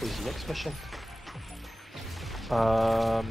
Who's the next mission? Um,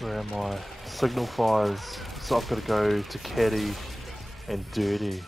where am I? Signal fires. So I've got to go to Caddy and Dirty.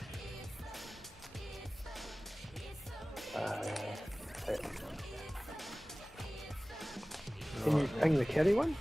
Can you ping the carry one?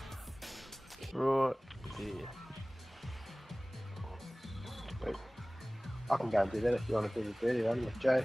Right there. Wait. I can go and do that if you want to do the dirty one with Jay.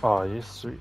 Oh yes, sweet.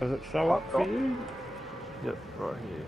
Does it show up for oh. you? Yep, right here.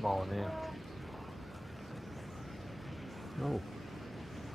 Mile an hour. No.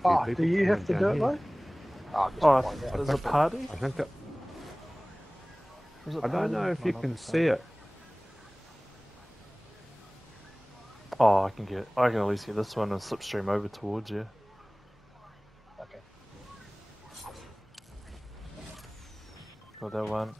Oh, ah, do you have to do it here. though? Oh, Oh, there's a party? I think it, There's a I don't know if you can see it. Oh, I can get. I can at least get this one and slipstream over towards you. Okay. Got that one.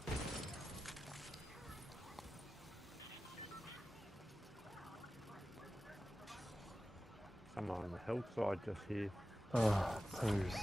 Someone on the hillside just here. Oh, poos.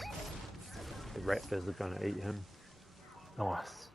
The raptors are gonna eat him. Nice.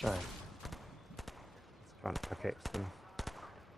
Shame. He's trying to pickaxe them.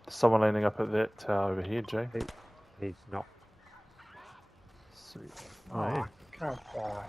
There's someone landing up at that tower over here, Jay. He's not. Sweet. Oh, yeah. Can't, uh,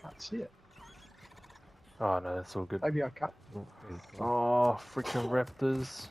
can't see it. Oh no, that's all good. Maybe I can't. Oh, he's gone. Oh, freaking raptors.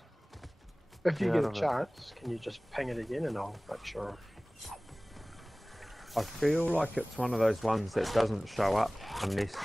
If you Yeah, get a don't know. chance, can you just ping it again and I'll make sure. I feel like it's one of those ones that doesn't show up unless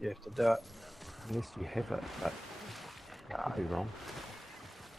You have to do it. Unless you have it, but I could be wrong.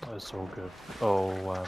That's all good. Oh, um,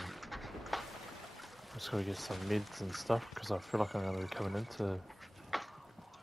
I'm just gonna get some meds and stuff because I feel like I'm gonna be coming into.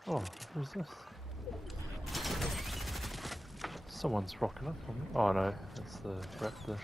Oh, who's this? Someone's rocking up on me. Oh no, it's the raptor.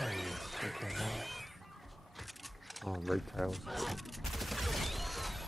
Oh yes, okay, now. Oh, retail.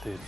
Dead.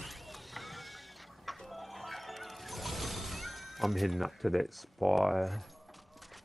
I'm heading up to that spire.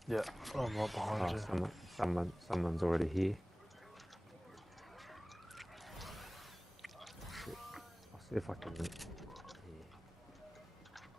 Yeah, I'm right behind Oh, you. someone, someone, someone's already here. Shit. I'll see if I can. Yeah.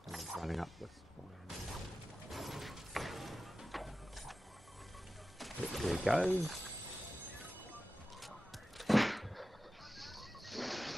Someone's running up this spire. There he goes.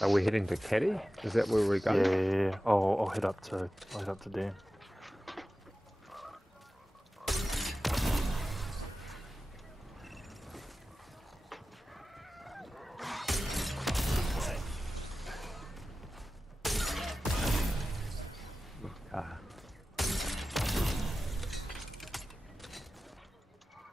Are we heading to Caddy? Is that where we're Yeah, going? yeah, yeah. Oh, I'll head up to, I'll head up to Dan. Ah,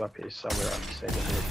Up here somewhere. I've seen it.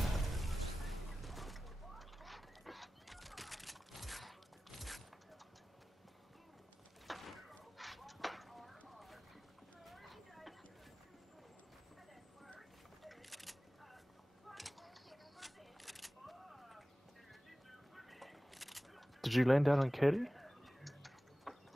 Did you land down on Caddy?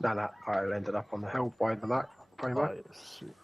No, no. I landed up on the hill by the mark. By the Oh, mark. yes, sweet.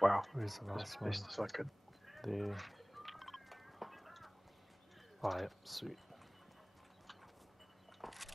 Wow. Where's the As last one? best as I could. There. Oh, yep, sweet.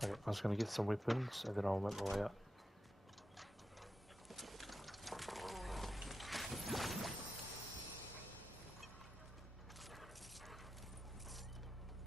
Okay, I was gonna get some weapons and then I'll make my way up.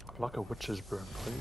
I'd like a witch's broom, please.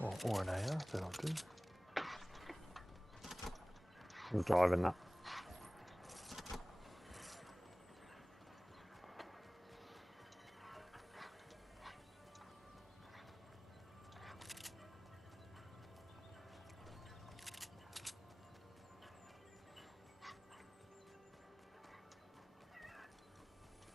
Or, or an AR, that'll do. I'm driving up.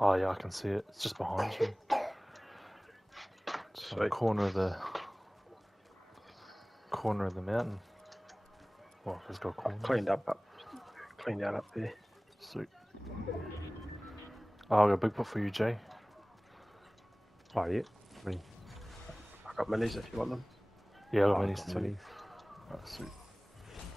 Oh yeah, I can see it. It's just behind you. It's on the corner of the corner of the mountain. Well, it's got a corner. I've cleaned up, up cleaned out up there. Sweet. Oh, I got a big Bigfoot for you, Jay. Oh, yeah. I mean, I got minis if you want them. Yeah, I oh, got I've minis too. minis. Oh, sweet.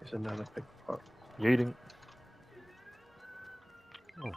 There's another big pot. Yeeting. Oh.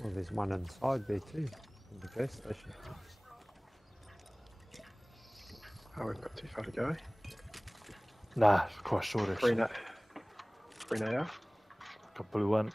Well, there's one inside there too, in the gas station. Oh, we've got too far to go. Nah, quite short Three actually. na Three now. Got blue one.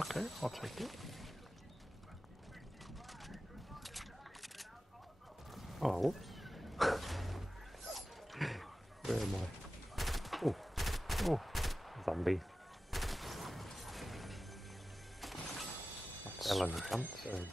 Okay, I'll take it. Oh. Where am I? Oh, Oh, zombie. I fell in the dump zone.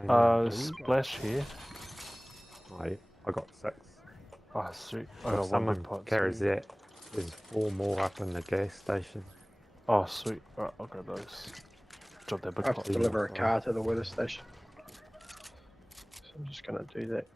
Came out uh, of the window. splash here. Yeah, I got six. Oh, sweet. I got one someone carries that, there's four more up in the gas station. Oh, sweet. Alright, I'll grab those. Drop that big I have to deliver a car to the weather station. So I'm just gonna do that.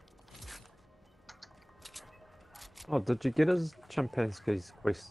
Oh, did you get his Chimpanzee's quest?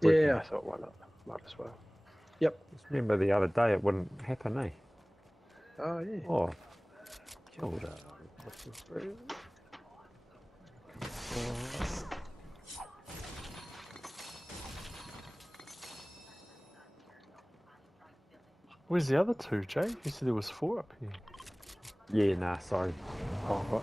Yeah, I thought why not? Might as well. Yep. Just remember the other day it wouldn't happen, eh? Oh yeah. Oh, killed her. What's his name? Where's the other two, Jay? You said there was four up here. Yeah, nah, sorry. Oh, what?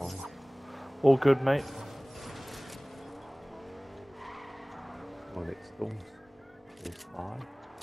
Oh, All good, mate. oh that storms. There's five.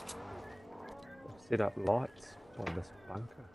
They've set up lights by this bunker.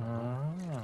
Ah.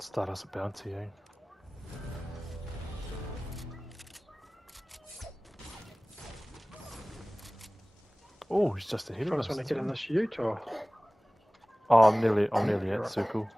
Start us a bounty, eh? Oh, he's just ahead You of just us. want to get in this ute or? Oh, I'm nearly, I'm nearly at Right. circle.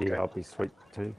Yeah, Okay. I'll be sweet too.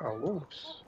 Oh, wolves.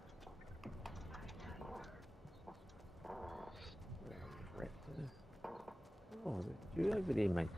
Oh, you over there, mate.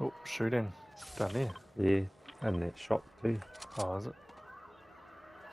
Oh, shooting. Down there. Yeah, and that shop too. Oh, is it?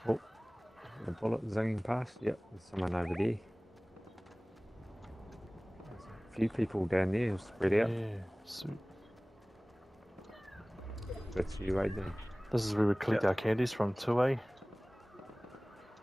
Oh, the bullet zinging past. Yep, there's someone over there. There's a few people down there spread out. Yeah, sweet. That's you right there. This is where we collect Yeah. our candies from 2A. Eh?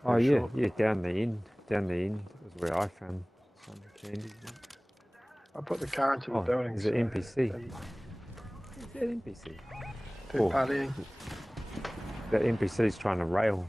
Oh yeah, short. yeah, down the end. Down the end is where I found some candies. I put the car into the Oh, building. is it so- NPC? And Is that NPC? People Oh. partying. The NPC's trying to rail.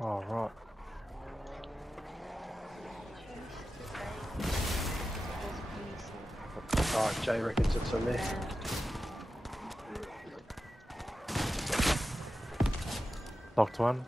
Oh, right. Oh, Jay reckons it's in there. Knocked one.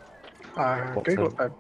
Uh, Google in-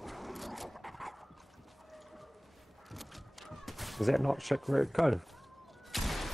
Is that not Shipwreck Cove?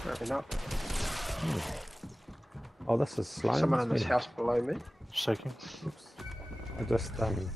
Maybe not. Oh, this is Sloane. Someone in this house below me. Shaking. Oops. I just um.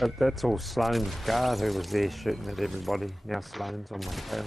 uh, that's all Sloane's guard who was there shooting at everybody. Now Sloane's on my tail.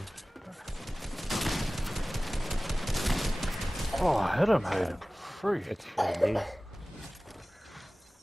Oh, I hit him, Hayden. Free. It's what it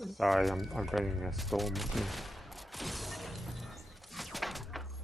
is. Sorry, I'm, I'm bringing a storm with me.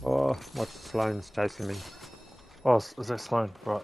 Oh, what's Sloane's chasing me? Oh, is is that Sloane? Right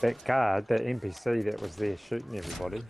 that guard, that NPC that was there shooting everybody,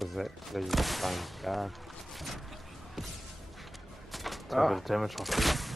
was that the same guard. Oh. a bit of damage off him.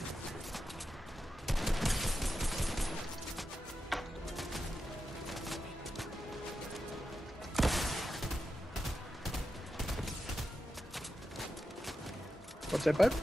What's that, bud?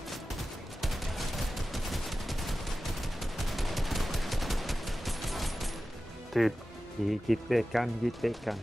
Dude. Get that gun, get that gun.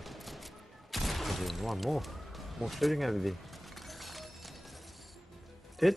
One more. More shooting over there. Dead?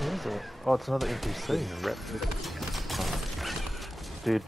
where is it? Oh, it's another NPC. Shooting a rap. Dude.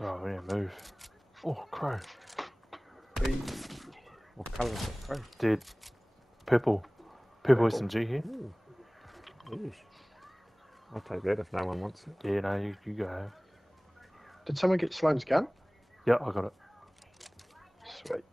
Oh, we to move. Oh, crow. Whee. What colour is it? Oh, Dude. Purple. Purple Purple. SMG here. ooh. Yeesh. I'll take that if no one wants it. Yeah, no, you, you go ahead. Did someone get Sloane's gun? Yeah, I got it. Sweet.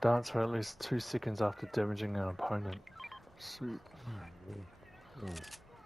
Dance for at least two seconds after damaging an opponent. Sweet. Oh, yeah. Oh,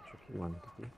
tricky one to get.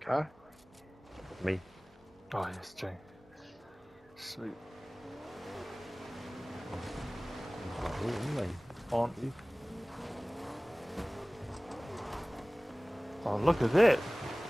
Car? Me. Oh, yes, Jay. Sweet. Anyway. On. Oh, look at that!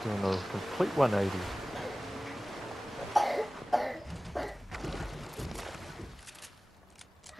Doing a complete 180.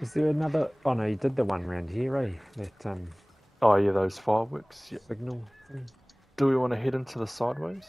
Is there another? Oh no, you did the one round here, eh? That um Oh, yeah, those fireworks. Yeah. signal thing. Do we want to head into the sideways?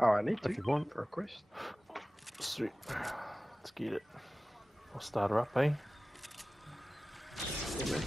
Oh, I need to. If you want. For a quest. Sweet. Let's get it. I'll start her up, eh? Yeah,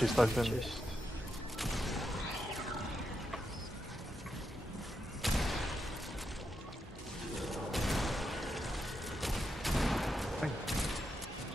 man. Chest open. Chest.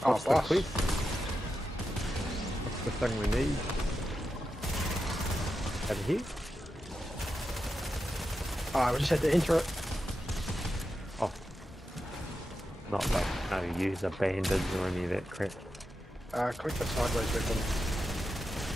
Oh, What's the boss. quest? What's the thing we need? Over here? Oh, we just had to enter it. Oh. Not like no user bandits or any of that crap. Uh, click the sideways weapon.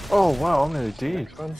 Oh, wow, I'm nearly dead. Next one.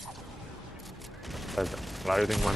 So the clothing one.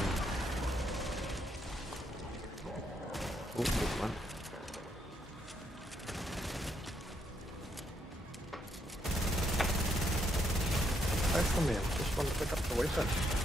Oh, this one. Away from me. I just want to pick up the weapon.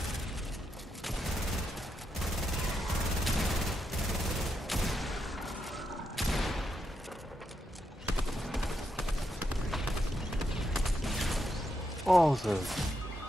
Oh, this.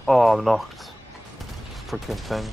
Oh, I'm knocked. Freaking thing.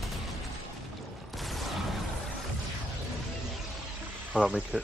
I got me kit.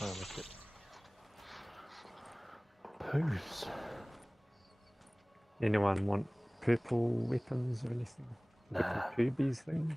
I got me kit. Poos. Anyone want purple weapons or anything? Nah. Purple tubies things?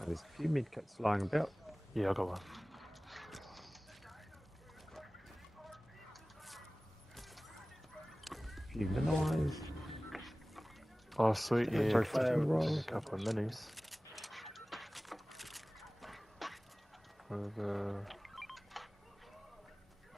Oh, there's a few medkits lying about. Yeah, I got one. Few minimize. Oh, sweet, yeah. Throw fire fifty was- roll. A couple of minis. With, uh...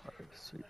oh, sweet.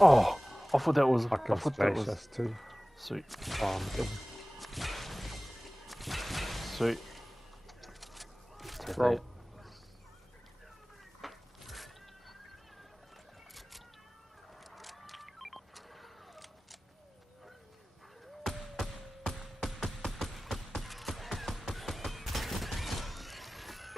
Oh! I thought that was. I I thought that was. too. Sweet. Oh. Sweet. Take Roll. that.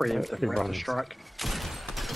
Preemptive raptor everyone's- strike.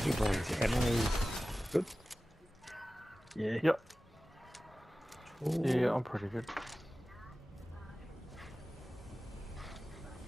Everyone's ammo good. Yeah. Yep. Oh, Yeah, I'm pretty good.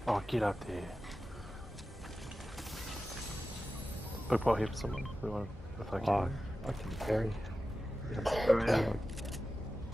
Oh, get up there. Big pot here for someone. If, they want, if I can. Oh, I can carry. Oh, yeah.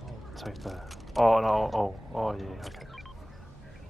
I'll take the Oh no! Oh, oh yeah. Okay.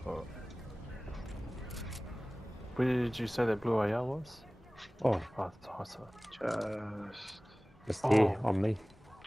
Oh. Where did you say that blue AR was? Oh, Oh, I. Just. just here Oh. on me.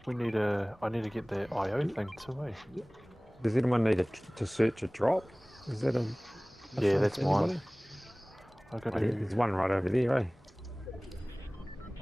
We need a. I need to get the IO thing too, eh? Does anyone need a, to search a drop? Is that a. Yeah, that's to mine. anybody? I got Oh, yeah, to. there's one right over there, eh?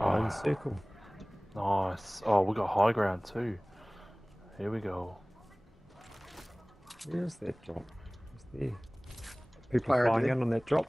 Iron Oh, circle. nice. Oh, we got high ground too. Here we go. Where's that drop? It's there. People Fire flying in on that drop.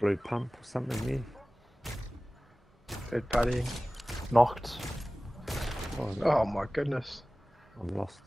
Blue pump or something there. Third party. Knocked. Oh, Oh my goodness. I'm lost.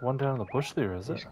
One down in the bush there, is it?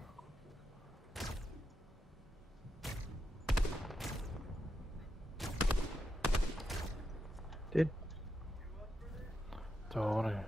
Did. Do I want to?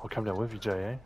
I'll come down with you, Jay.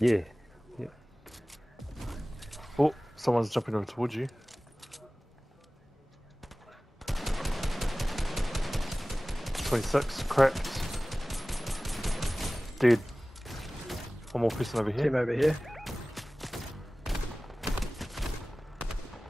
Eh? Yeah. Oh, someone's jumping over towards you. Twenty-six, cracked. Dead. One more person over here. Team over here.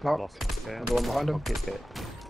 Knock. Lost the. Another one behind I'll him. get that.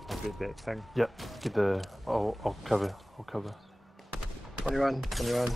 I'll get that thing. Yep. Get the. I'll, I'll cover. I'll cover. 21, 21.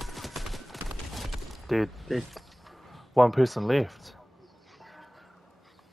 Dead. Dead. One person left.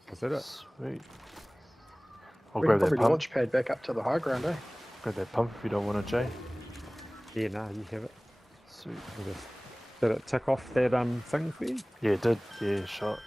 Was that it? Sweet. I'll we grab can that probably pump. launch pad back up to the high ground, eh? Grab that pump if you don't want it, Jay. Yeah, no, you have it. Sweet. I'll just- Did it tick off that um thing for you? Yeah, it did. Yeah, shot.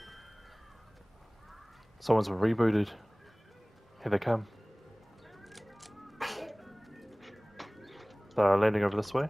Someone's been rebooted. Here they come. They're landing over this way.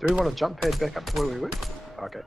Do we want to jump pad back up to where we were? Okay.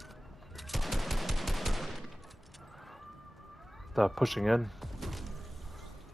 They're pushing in.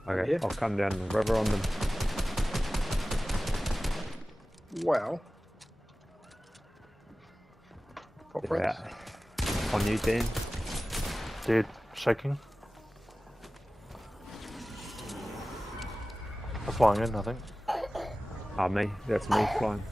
Okay, Yeah. I'll come down the river on them. Wow. Get Footprints. out. On you, Dan. Dead. Shaking. They're flying in, I think. Ah, me. That's me flying.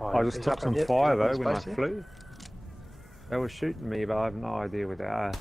Oh, I just He's took some here, fire though when I here. flew. They were shooting me, but I have no idea where they are.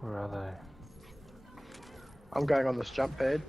Where are they? I'm going on this jump pad.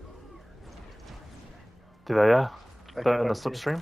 Do they are. Back They're in the over slipstream. Yeah,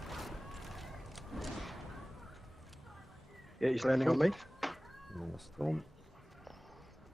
he's landing on me. I'm in the storm.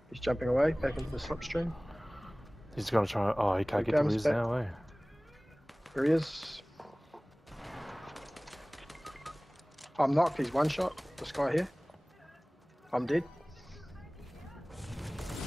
He's jumping away back into the slipstream. He's gonna try. Oh, he can't Here get to comes his back. now, eh? There he is. I'm knocked. He's one shot. This guy here. I'm dead.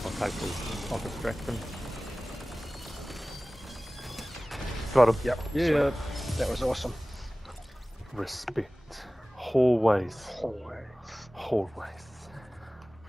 I'll take him. I'll distract him. Got him. Yep. Yeah. sweet. That was awesome. Respect. Hallways. Always. Hallways.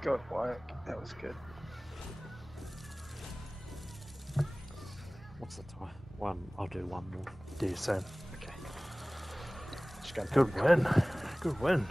Good work. That was good. What's the time? One. I'll do one more. Yeah, same. Okay. Just going Good win. Good win.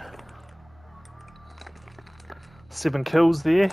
Seven kills there.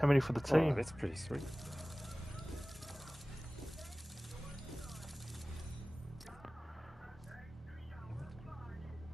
How many for the team? Oh, team? that's pretty sweet.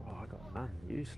Oh, I got none. Useless.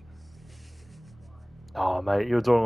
Oh, mate, you're doing